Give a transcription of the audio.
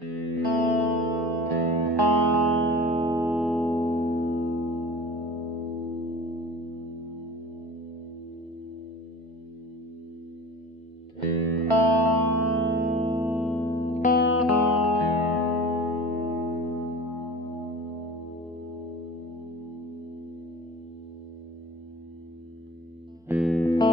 Bye.